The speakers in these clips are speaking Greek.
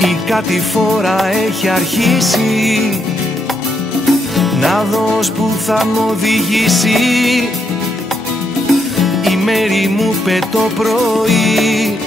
Η κάτι φορά έχει αρχίσει. Να δως που θα μου οδηγήσει. Η μέρη μου πετώ πρωί.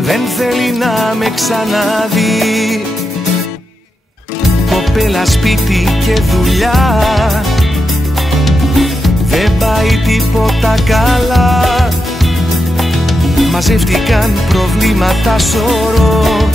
Δεν θέλει να με ξαναδεί. Κοπέλα σπίτι και δουλειά. Δεν πάει τίποτα καλά Μαζεύτηκαν προβλήματα σωρό.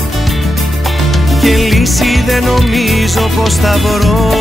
Και λύση δεν νομίζω πως θα βρω.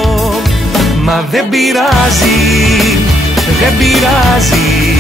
Μα δεν πειράζει, δεν πειράζει.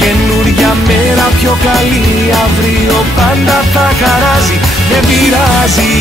Καινούρια μέρα πιο καλή Αύριο πάντα θα χαράζει. Δεν πειράζει,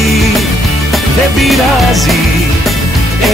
δεν πειράζει.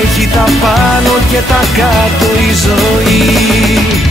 Έχει τα πάνω και τα κάτω η ζωή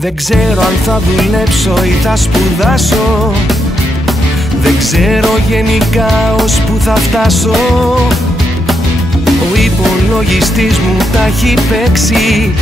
δεν ξέρω αν θα δουλέψω ή θα σπουδάσω. Δεν ξέρω γενικά ως που θα φτάσω. Ο υπολογιστής μου τα έχει παίξει.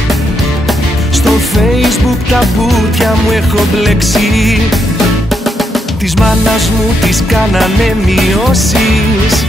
Στο facebook τα μπουτια μου έχω μπλέξει. Της μάνας μου τις κάνανε μειώσεις.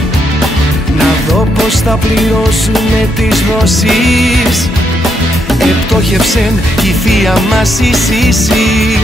Να δω πως θα πληρώσουμε τις δόσεις. Επτόχευσεν κι η θεία μας η Σύση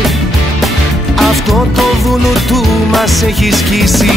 Αυτό το δούλου του μας έχει σκίσει.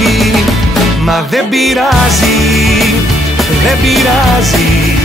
Μα δεν πειράζει, δεν πειράζει.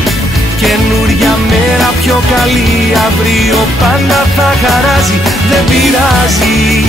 Καινούρια μέρα πιο καλή Αύριο πάντα θα χαράζει. Δεν πειράζει,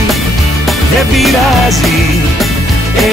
δεν πειράζει.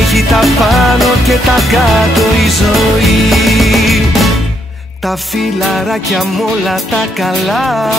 Έχει τα πάνω και τα κάτω η ζωή τα φιλαράκια μ' όλα τα καλά.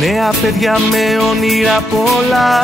Νέα παιδιά με όνειρα πολλά.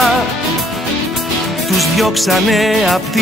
Τους διώξανε απ' τη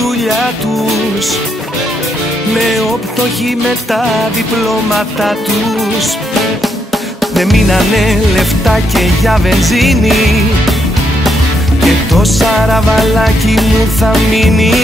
δουλειά τους. Με όπτωχοι με τα διπλώματα τους. Δεν μείνανε λεφτά και για βενζίνη. Και το σαραβαλάκι μου θα μείνει.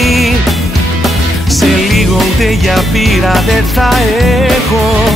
σε λίγο ούτε για πύρα δεν θα έχω.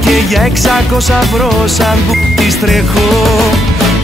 Και για εξακόσα βρω σαν που τις τρέχω.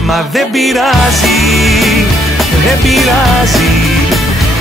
Μα δεν πειράζει, δεν πειράζει.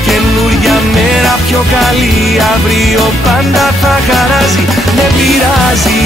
Καινούρια μέρα πιο καλή Αύριο πάντα θα χαράζει. Δεν πειράζει,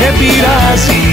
δεν πειράζει.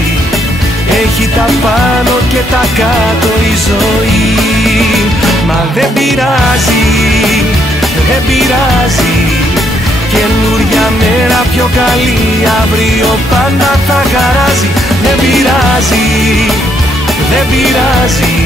Έχει τα πάνω και τα κάτω η ζωή. Μα δεν πειράζει δεν πειράζει Αύριο πάντα θα χαράζει. Δεν πειράζει, δεν πειράζει.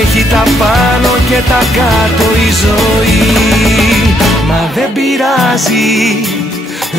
Έχει τα πάνω και τα κάτω η ζωή. Μα δεν πειράζει,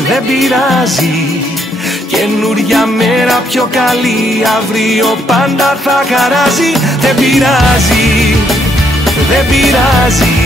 δεν πειράζει. Καινούρια μέρα πιο καλή Αύριο πάντα θα χαράζει. Δεν πειράζει, δεν πειράζει.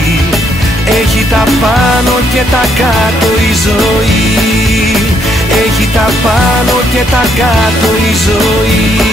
Έχει τα πάνω και τα κάτω η ζωή έχει τα πάνω και τα κάτω η ζωή.